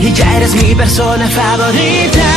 y ya eres mi persona favorita.